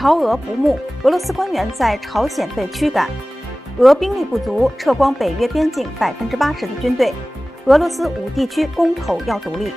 朝俄不睦，俄罗斯官员在朝鲜被驱赶。俄兵力不足，撤光北约边境百分之八十的军队。俄罗斯五地区公投要独立。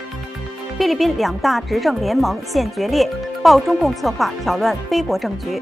菲律宾两大执政联盟现决裂，报中共策划挑乱菲国政局。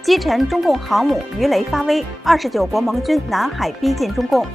击沉中共航母鱼雷发威，二十九国盟军南海逼近中共。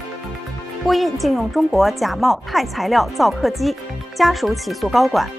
波音竟用中国假冒钛材料造客机，家属起诉高管。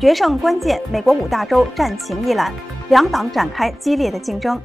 决胜关键，美国五大州战情一览，两党展开激烈的竞争。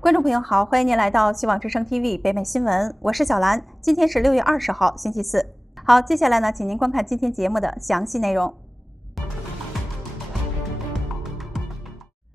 观众朋友好，欢迎您来到希望之声 TV 北美新闻，我是小兰。今天是六月二十号，星期四。好，接下来呢，请您观看今天节目的详细内容。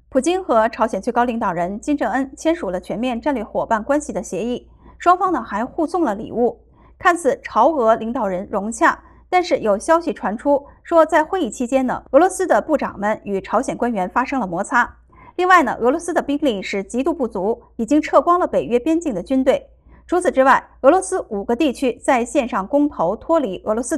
普京和朝鲜最高领导人金正恩签署了全面战略伙伴关系的协议，双方呢还互送了礼物，看似朝俄领导人融洽。但是有消息传出说，在会议期间呢，俄罗斯的部长们与朝鲜官员发生了摩擦。另外呢，俄罗斯的兵力是极度不足，已经撤光了北约边境的军队。除此之外，俄罗斯五个地区在线上公投脱离俄罗斯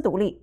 独立。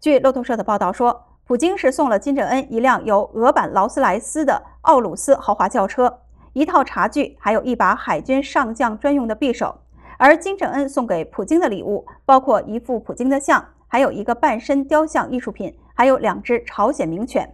据路透社的报道说，普京是送了金正恩一辆由俄版劳斯莱斯的奥鲁斯豪华轿车、一套茶具，还有一把海军上将专用的匕首。而金正恩送给普京的礼物包括一副普京的像，还有一个半身雕像艺术品，还有两只朝鲜名犬。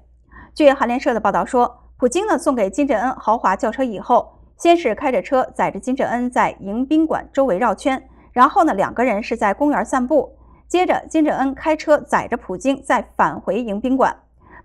据韩联社的报道说。普京呢送给金正恩豪华轿车以后，先是开着车载着金正恩在迎宾馆周围绕圈，然后呢两个人是在公园散步，接着金正恩开车载着普京再返回迎宾馆。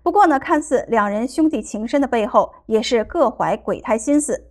不过呢，看似两人兄弟情深的背后，也是各怀鬼胎心思。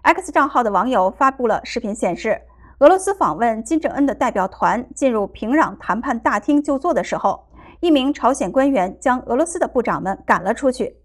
X 账号的网友发布了视频，显示俄罗斯访问金正恩的代表团进入平壤谈判大厅就座的时候，一名朝鲜官员将俄罗斯的部长们赶了出去。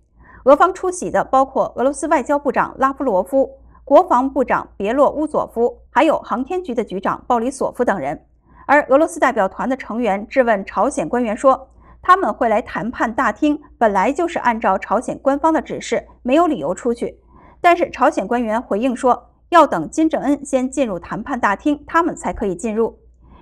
俄方出席的包括俄罗斯外交部长拉夫罗夫、国防部长别洛乌佐夫，还有航天局的局长鲍里索夫等人。而俄罗斯代表团的成员质问朝鲜官员说：“他们会来谈判大厅，本来就是按照朝鲜官方的指示，没有理由出去。”但是朝鲜官员回应说：“要等金正恩先进入谈判大厅，他们才可以进入。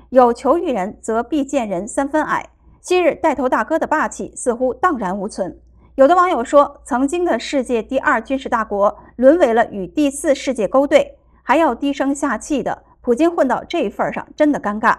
有求于人，则必见人三分矮。昔日带头大哥的霸气似乎荡然无存。”有的网友说，曾经的世界第二军事大国沦为了与第四世界勾兑，还要低声下气的。普京混到这份上，真的尴尬。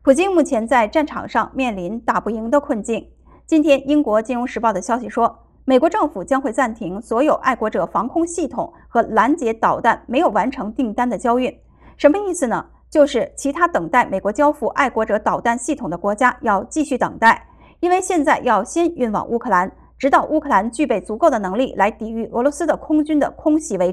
普京目前在战场上面临打不赢的困境。今天，英国金融时报的消息说，美国政府将会暂停所有爱国者防空系统和拦截导弹没有完成订单的交运。什么意思呢？就是其他等待美国交付爱国者导弹系统的国家要继续等待，因为现在要先运往乌克兰。直到乌克兰具备足够的能力来抵御俄罗斯的空军的空袭为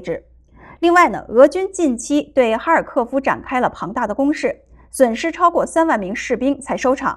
止。另外呢，俄军近期对哈尔科夫展开了庞大的攻势，损失超过三万名士兵才收场。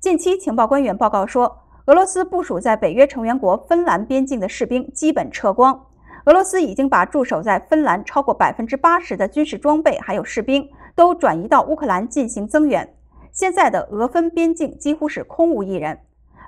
近期情报官员报告说，俄罗斯部署在北约成员国芬兰边境的士兵基本撤光。俄罗斯已经把驻守在芬兰超过百分之八十的军事装备还有士兵都转移到乌克兰进行增援。现在的俄芬边境几乎是空无一人。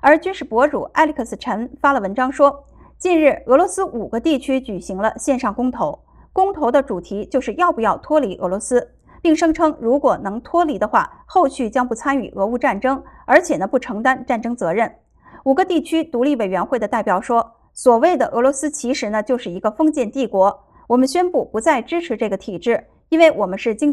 而军事博主艾利克斯·陈发了文章说，近日俄罗斯五个地区举行了线上公投，公投的主题就是要不要脱离俄罗斯，并声称如果能脱离的话，后续将不参与俄乌战争，而且呢不承担战争责任。五个地区独立委员会的代表说，所谓的俄罗斯其实呢就是一个封建帝国，我们宣布不再支持这个体制，因为我们是经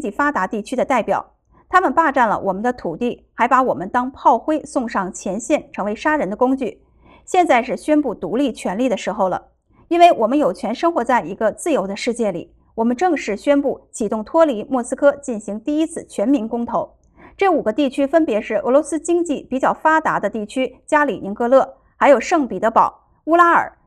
济发达地区的代表。他们霸占了我们的土地，还把我们当炮灰送上前线，成为杀人的工具。现在是宣布独立权利的时候了，因为我们有权生活在一个自由的世界里。我们正式宣布启动脱离莫斯科，进行第一次全民公投。这五个地区分别是俄罗斯经济比较发达的地区：加里宁格勒、还有圣彼得堡、乌拉尔、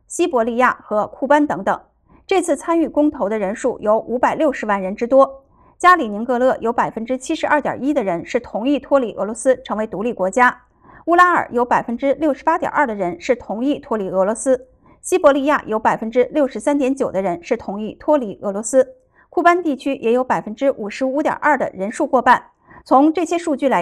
西伯利亚和库班等等。这次参与公投的人数有五百六十万人之多。加里宁格勒有百分之七十二点一的人是同意脱离俄罗斯成为独立国家，乌拉尔有百分之六十八点二的人是同意脱离俄罗斯，西伯利亚有百分之六十三点九的人是同意脱离俄罗斯，库班地区也有百分之五十五点二的人数过半。从这些数据来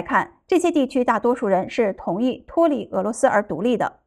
看，这些地区大多数人是同意脱离俄罗斯而独立的。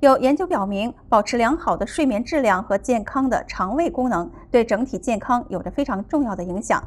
有研究表明，保持良好的睡眠质量和健康的肠胃功能对整体健康有着非常重要的影响。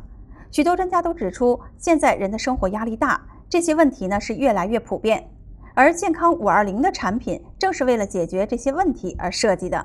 许多专家都指出，现在人的生活压力大，这些问题呢是越来越普遍。而健康五二零的产品正是为了解决这些问题而设计的。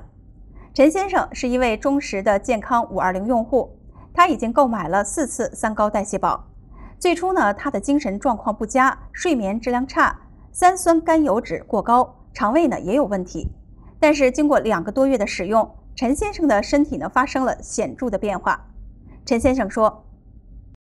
陈先生是一位忠实的健康五二零用户，他已经购买了四次三高代谢宝。最初呢，他的精神状况不佳，睡眠质量差，三酸甘油脂过高，肠胃呢也有问题。但是经过两个多月的使用，陈先生的身体呢发生了显著的变化。陈先生说。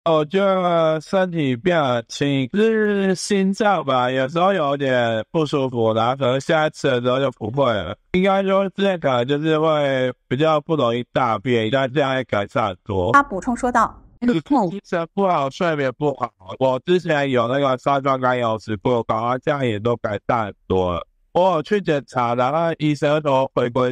我觉得身体变轻，就是心脏吧，有时候有点不舒服，然后可能下一次的时候就不会了。应该说这可能就是会比较不容易大便，但这样也改善很多。他补充说道：“精神不好，睡眠不好。我之前有那个三酸甘油脂过高，这样也都改善很多了。我去检查，然后医生都回归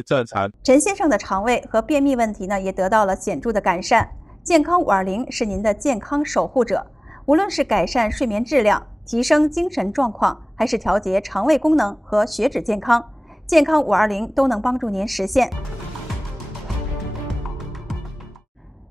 正常。陈先生的肠胃和便秘问题呢，也得到了显著的改善。”健康五二零是您的健康守护者，无论是改善睡眠质量、提升精神状况，还是调节肠胃功能和血脂健康，健康五二零都能帮助您实现。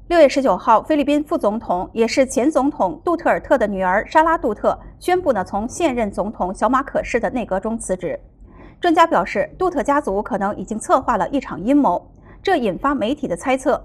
六月十九号，菲律宾副总统也是前总统杜特尔特的女儿莎拉·杜特宣布呢，从现任总统小马可士的内阁中辞职。专家表示，杜特家族可能已经策划了一场阴谋，这引发媒体的猜测。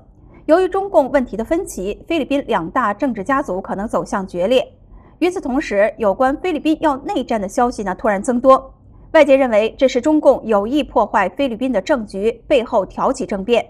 由于中共问题的分歧，菲律宾两大政治家族可能走向决裂。与此同时，有关菲律宾要内战的消息呢突然增多，外界认为这是中共有意破坏菲律宾的政局，背后挑起政变。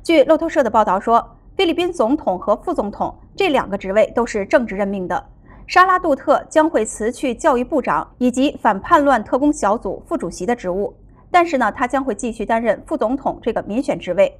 据路透社的报道说，菲律宾总统和副总统这两个职位都是政治任命的，沙拉杜特将会辞去教育部长以及反叛乱特工小组副主席的职务，但是呢，他将会继续担任副总统这个民选职位。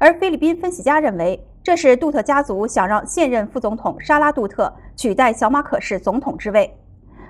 而菲律宾分析家认为，这是杜特家族想让现任副总统沙拉·杜特取代小马可士总统之位。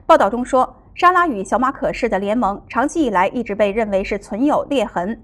报道中说，沙拉与小马可士的联盟长期以来一直被认为是存有裂痕。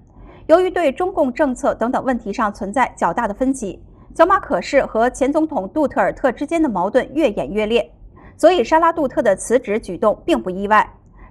由于对中共政策等等问题上存在较大的分歧，小马可士和前总统杜特尔特之间的矛盾越演越烈，所以沙拉·杜特的辞职举动并不意外。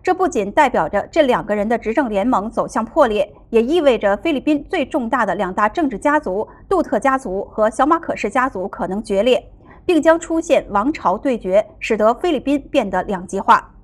这不仅代表着这两个人的执政联盟走向破裂，也意味着菲律宾最重大的两大政治家族——杜特家族和小马可氏家族可能决裂，并将出现王朝对决，使得菲律宾变得两极化。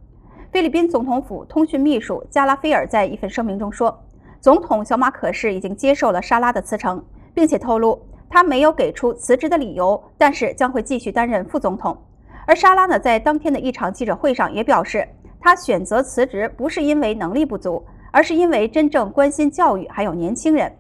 菲律宾总统府通讯秘书加拉菲尔在一份声明中说：“总统小马可氏已经接受了沙拉的辞呈，并且透露他没有给出辞职的理由，但是将会继续担任副总统。”而沙拉呢，在当天的一场记者会上也表示。他选择辞职不是因为能力不足，而是因为真正关心教育还有年轻人。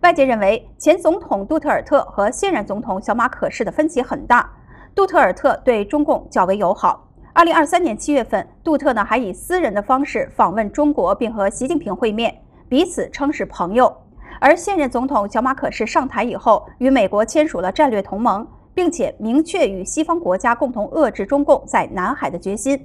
外界认为，前总统杜特尔特和现任总统小马可士的分歧很大。杜特尔特对中共较为友好。二零二三年七月份，杜特呢还以私人的方式访问中国，并和习近平会面，彼此称是朋友。而现任总统小马可士上台以后，与美国签署了战略同盟，并且明确与西方国家共同遏制中共在南海的决心。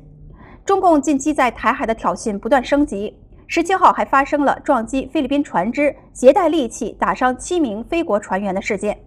中共近期在台海的挑衅不断升级，十七号还发生了撞击菲律宾船只、携带利器打伤七名菲国船员的事件。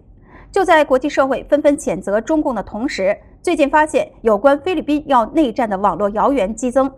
就在国际社会纷纷谴责中共的同时，最近发现有关菲律宾要内战的网络谣言激增。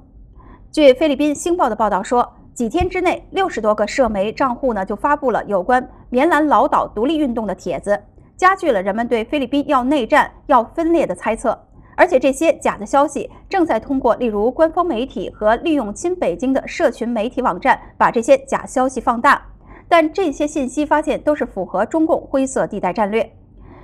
据菲律宾《星报》的报道说，几天之内，六十多个社媒账户呢就发布了有关棉兰老岛独立运动的帖子，加剧了人们对菲律宾要内战、要分裂的猜测。而且这些假的消息正在通过例如官方媒体和利用亲北京的社群媒体网站把这些假消息放大，但这些信息发现都是符合中共灰色地带战略。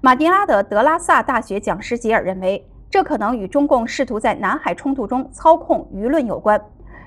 马尼拉的德拉萨大学讲师吉尔认为，这可能与中共试图在南海冲突中操控舆论有关。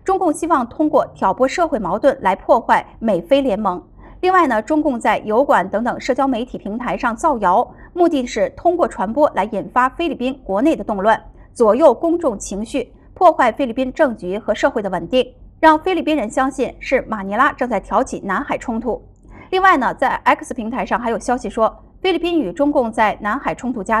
中共希望通过挑拨社会矛盾来破坏美菲联盟。另外呢，中共在油管等等社交媒体平台上造谣，目的是通过传播来引发菲律宾国内的动乱，左右公众情绪，破坏菲律宾政局和社会的稳定，让菲律宾人相信是马尼拉正在挑起南海冲突。另外呢，在 X 平台上还有消息说，菲律宾与中共在南海冲突加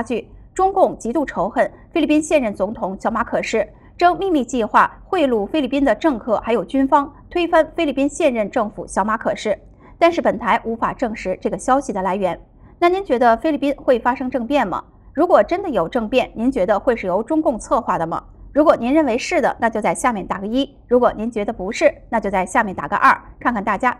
剧，中共极度仇恨菲律宾现任总统小马可士，正秘密计划贿赂菲律宾的政客还有军方，推翻菲律宾现任政府小马可士。但是本台无法证实这个消息的来源。那您觉得菲律宾会发生政变吗？如果真的有政变，您觉得会是由中共策划的吗？如果您认为是的，那就在下面打个一；如果您觉得不是，那就在下面打个二，看看大家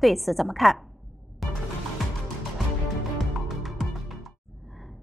对此怎么看。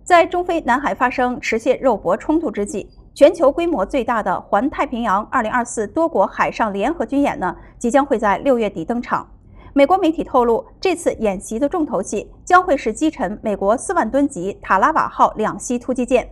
在中非南海发生持械肉搏冲突之际，全球规模最大的环太平洋2024多国海上联合军演呢，即将会在六月底登场。美国媒体透露，这次演习的重头戏将会是击沉美国四万吨级塔拉瓦号两栖突击舰。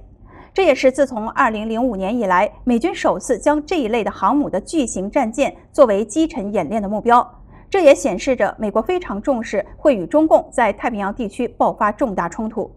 这也是自从2005年以来，美军首次将这一类的航母的巨型战舰作为击沉演练的目标。这也显示着美国非常重视会与中共在太平洋地区爆发重大冲突。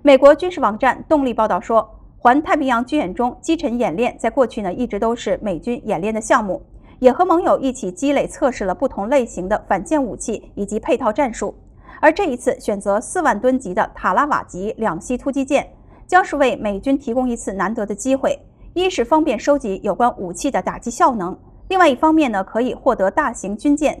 美国军事网站动力报道说，环太平洋军演中击沉演练在过去呢一直都是美军演练的项目，也和盟友一起积累测试了不同类型的反舰武器以及配套战术。而这一次选择四万吨级的塔拉瓦级两栖突击舰，将是为美军提供一次难得的机会：一是方便收集有关武器的打击效能。另外一方面呢，可以获得大型军舰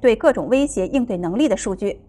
对各种威胁应对能力的数据。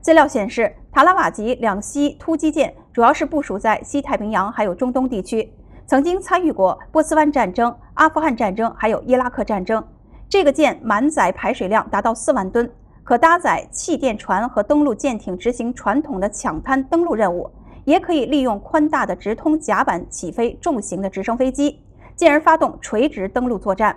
资料显示，塔拉瓦级两栖突击舰主要是部署在西太平洋还有中东地区，曾经参与过波斯湾战争、阿富汗战争还有伊拉克战争。这个舰满载排水量达到四万吨，可搭载气垫船和登陆舰艇执行传统的抢滩登陆任务，也可以利用宽大的直通甲板起飞重型的直升飞机，进而发动垂直登陆作战。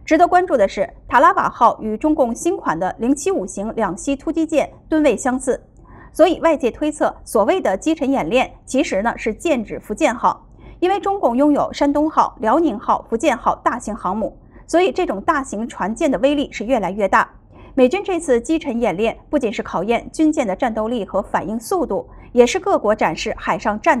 值得关注的是，塔拉瓦号与中共新款的零七五型两栖突击舰吨位相似，所以外界推测，所谓的击沉演练其实呢是剑指福建号。因为中共拥有山东号、辽宁号、福建号大型航母，所以这种大型船舰的威力是越来越大。美军这次击沉演练不仅是考验军舰的战斗力和反应速度，也是各国展示海上战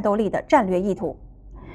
斗力的战略意图。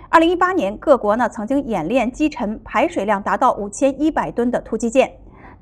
二零一八年，各国呢曾经演练击沉排水量达到五千一百吨的突击舰。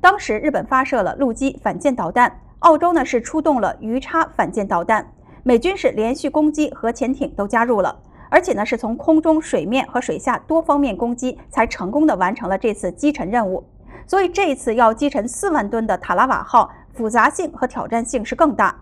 当时，日本发射了陆基反舰导弹，澳洲呢是出动了鱼叉反舰导弹，美军是连续攻击和潜艇都加入了，而且呢是从空中、水面和水下多方面攻击，才成功的完成了这次击沉任务。所以，这一次要击沉四万吨的塔拉瓦号，复杂性和挑战性是更大。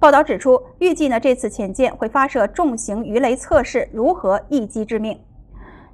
报道指出，预计呢这次潜舰会发射重型鱼雷测试如何一击致命。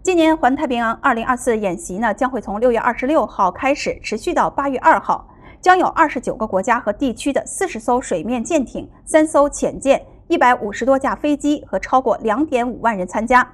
今年环太平洋2024演习呢将会从6月26号开始，持续到8月2号，将有29个国家和地区的40艘水面舰艇、三艘潜舰、150多架飞机和超过2.5万人参加。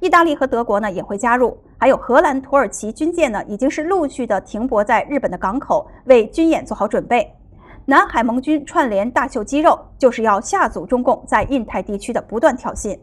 意大利和德国呢也会加入，还有荷兰、土耳其军舰呢已经是陆续的停泊在日本的港口，为军演做好准备。南海盟军串联大秀肌肉，就是要吓阻中共在印太地区的不断挑衅。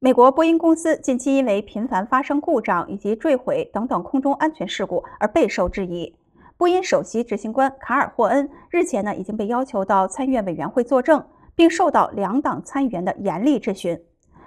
美国波音公司近期因为频繁发生故障以及坠毁等等空中安全事故而备受质疑。波音首席执行官卡尔·霍恩日前呢已经被要求到参议院委员会作证，并受到两党参议员的严厉质询。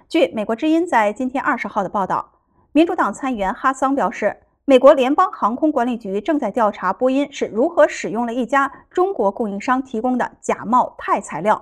据美国之音在今天二十号的报道，民主党参议员哈桑表示。美国联邦航空管理局正在调查波音是如何使用了一家中国供应商提供的假冒钛材料。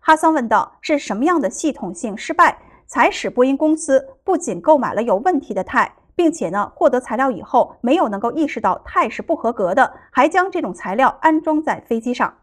哈桑问道：“是什么样的系统性失败，才使波音公司不仅购买了有问题的钛，并且呢获得材料以后没有能够意识到钛是不合格的，还将这种材料安装在飞机上？”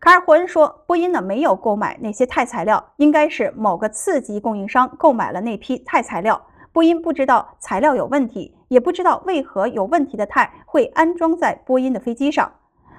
卡尔霍恩说：“波音呢没有购买那些钛材料，应该是某个次级供应商购买了那批钛材料。波音不知道材料有问题。”也不知道为何有问题的钛会安装在波音的飞机上。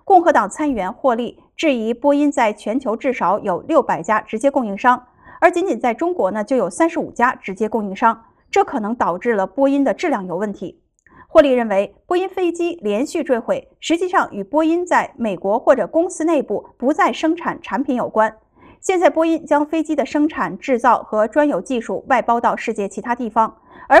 共和党参议员霍利质疑波音在全球至少有六百家直接供应商，而仅仅在中国呢就有三十五家直接供应商，这可能导致了波音的质量有问题。霍利认为，波音飞机连续坠毁实际上与波音在美国或者公司内部不再生产产品有关。现在波音将飞机的生产、制造和专有技术外包到世界其他地方。而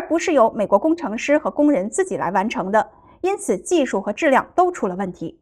不是由美国工程师和工人自己来完成的，因此技术和质量都出了问题。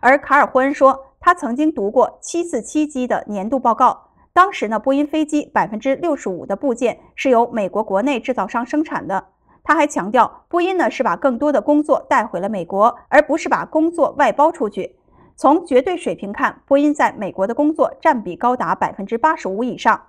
而卡尔霍恩说，他曾经读过747机的年度报告，当时呢，波音飞机百分之六十五的部件是由美国国内制造商生产的。他还强调，波音呢是把更多的工作带回了美国，而不是把工作外包出去。从绝对水平看，波音在美国的工作占比高达百分之八十五以上。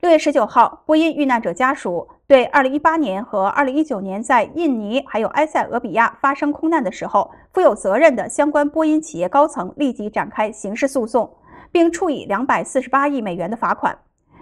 六月十九号，波音遇难者家属对二零一八年和二零一九年在印尼还有埃塞俄比亚发生空难的时候，负有责任的相关波音企业高层立即展开刑事诉讼，并处以两百四十八亿美元的罚款。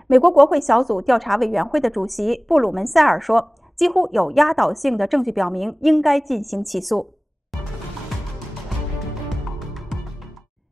美国国会小组调查委员会的主席布鲁门塞尔说：“几乎有压倒性的证据表明应该进行起诉。”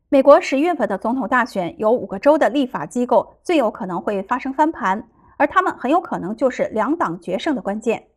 美国十一月份的总统大选，有五个州的立法机构最有可能会发生翻盘，而他们很有可能就是两党决胜的关键。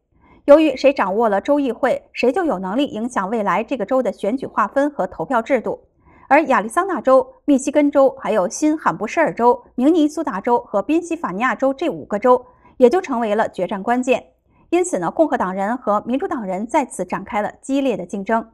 由于谁掌握了州议会，谁就有能力影响未来这个州的选举划分和投票制度。而亚利桑那州、密西根州、还有新罕布什尔州、明尼苏达州和宾夕法尼亚州这五个州，也就成为了决战关键。因此呢，共和党人和民主党人再次展开了激烈的竞争。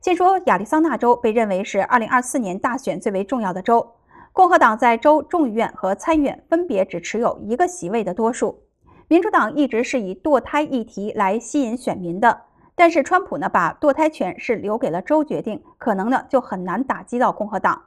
先说亚利桑那州，被认为是2024年大选最为重要的州。共和党在州众议院和参议院分别只持有一个席位的多数。民主党一直是以堕胎议题来吸引选民的。但是川普呢，把堕胎权是留给了州决定，可能呢就很难打击到共和党。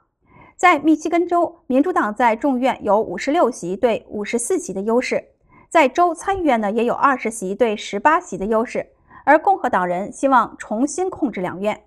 在密西根州，民主党在众院有五十六席对五十四席的优势，在州参议院呢也有二十席对十八席的优势，而共和党人希望重新控制两院。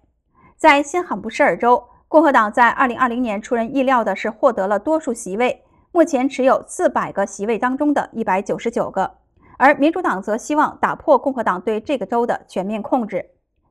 在新罕布什尔州，共和党在二零二零年出人意料的是获得了多数席位，目前持有四百个席位当中的一百九十九个。而民主党则希望打破共和党对这个州的全面控制。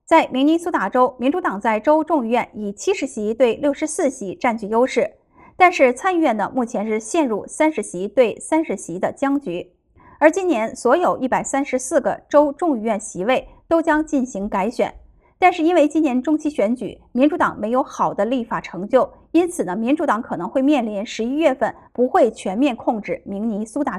在明尼苏达州，民主党在州众议院以七十席对六十四席占据优势，但是参议院呢，目前是陷入三十席对三十席的僵局。而今年所有一百三十四个州众议院席位都将进行改选，但是因为今年中期选举，民主党没有好的立法成就，因此呢，民主党可能会面临十一月份不会全面控制明尼苏达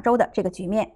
州的这个局面。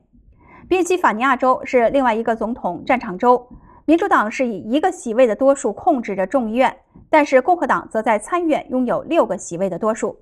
宾夕法尼亚州是另外一个总统战场州，民主党是以一个席位的多数控制着众议院，但是共和党则在参议院拥有六个席位的多数。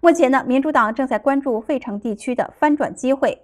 目前呢，民主党正在关注费城地区的翻转机会，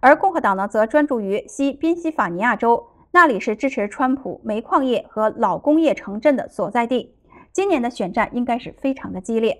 而共和党呢则专注于西宾夕法尼亚州，那里是支持川普煤矿业和老工业城镇的所在地。今年的选战应该是非常的激烈。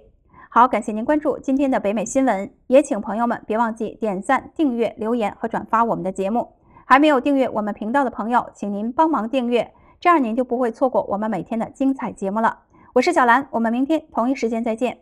好，感谢您关注今天的北美新闻，也请朋友们别忘记点赞、订阅、留言和转发我们的节目。还没有订阅我们频道的朋友，请您帮忙订阅，这样您就不会错过我们每天的精彩节目了。我是小兰，我们明天同一时间再见。